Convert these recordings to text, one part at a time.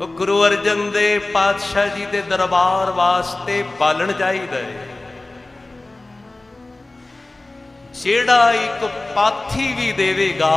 ਉਹ ਗੁਰੂ ਅਰਜਨ ਦੇ ਪਾਤਸ਼ਾਹ ਜੀ ਦੇ ਦਰਬਾਰ ਵਾਸਤੇ ਪਾਲਣ ਚਾਹੀਦਾ ਹੈ ਜਿਹੜਾ ਇੱਕ ਪਾਥੀ ਵੀ ਦੇਵੇਗਾ,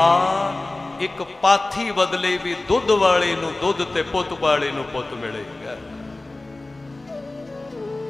ਇੱਕ ਪਾਥੀ ਬਦਲੇ ਵੀ ਦੁੱਧ ਵਾਲੇ ਨੂੰ ਦੁੱਧ ਤੇ ਪੁੱਤ ਵਾਲੇ ਨੂੰ ਪੁੱਤ ਮਿਲੇਗਾ।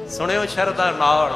ਸੁਣਿਓ ਸ਼ਰਧਾ ਨਾਲ,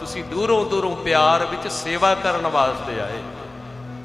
ਤੁਸੀਂ ਦੂਰੋਂ ਦੂਰੋਂ ਪਿਆਰ ਵਿੱਚ ਸੇਵਾ ਕਰਨ ਵਾਸਤੇ ਆਏ।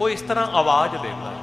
ਉਹ ਇਸ ਤਰ੍ਹਾਂ ਆਵਾਜ਼ ਦਿੰਦਾ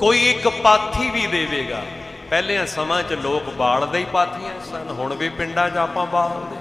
ਕੋਈ ਇੱਕ ਪਾਥੀ ਵੀ ਦੇਵੇਗਾ। ਪਹਿਲੇ ਸਮਾਂ 'ਚ ਲੋਕ ਬਾਲਦੇ ਹੀ ਪਾਥੀਆਂ ਸਨ, ਹੁਣ ਵੀ ਪਿੰਡਾਂ 'ਚ ਆਪਾਂ ਬਾਲਦੇ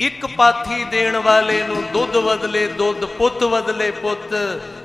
ਇੱਕ ਪਾਥੀ ਦੇਣ ਵਾਲੇ ਨੂੰ ਦੁੱਧ ਬਦਲੇ, ਦੁੱਧ ਪੁੱਤ ਬਦਲੇ ਪੁੱਤ,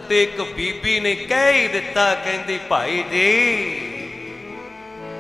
ਤੇ ਇੱਕ ਬੀਬੀ ਨੇ ਕਹਿ ਹੀ ਦਿੱਤਾ, ਕਹਿੰਦੀ, ਭਾਈ ਜੀ,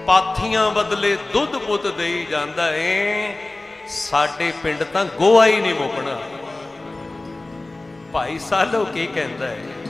ਪਾਥੀਆਂ ਬਦਲੇ ਦੁੱਧ ਪੁੱਤ ਦੇਈ ਜਾਂਦਾ ਏ, ਸਾਡੇ ਪਿੰਡ ਤਾਂ ਗੋਆ ਹੀ ਨਹੀਂ ਮੁੱਕਣਾ। ਭਾਈ ਸਾਲੋ ਕੀ ਕਹਿੰਦਾ ਹੈ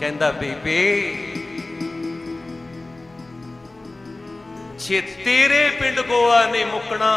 ਕਹਿੰਦਾ, ਬੀਬੀ ਜੇ ਤੇਰੇ ਪਿੰਡ ਗੋਆ ਨਹੀਂ ਮੁਕਣਾ,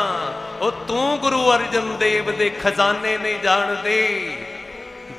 ਉਹ ਤੂੰ ਗੁਰੂ ਅਰਜਨ ਦੇਵ ਦੇ ਖਜ਼ਾਨੇ ਨਹੀਂ ਜਾਣਦੇ।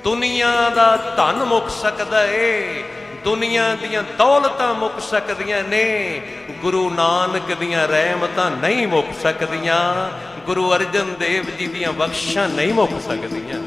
ਦੁਨੀਆ ਦਾ ਧਨ ਮੁੱਕ ਸਕਦਾ ਏ, ਦੁਨੀਆ ਦੀਆਂ ਦੌਲਤਾਂ ਮੁੱਕ ਸਕਦੀਆਂ ਨੇ, ਗੁਰੂ ਨਾਨਕ ਦੀਆਂ ਰਹਿਮਤਾਂ ਨਹੀਂ ਮੁੱਕ ਸਕਦੀਆਂ, ਗੁਰੂ ਅਰਜਨ ਦੇਵ ਜੀ ਦੀਆਂ ਬਖਸ਼ਾਂ ਨਹੀਂ ਮੁੱਕ ਸਕਦੀਆਂ।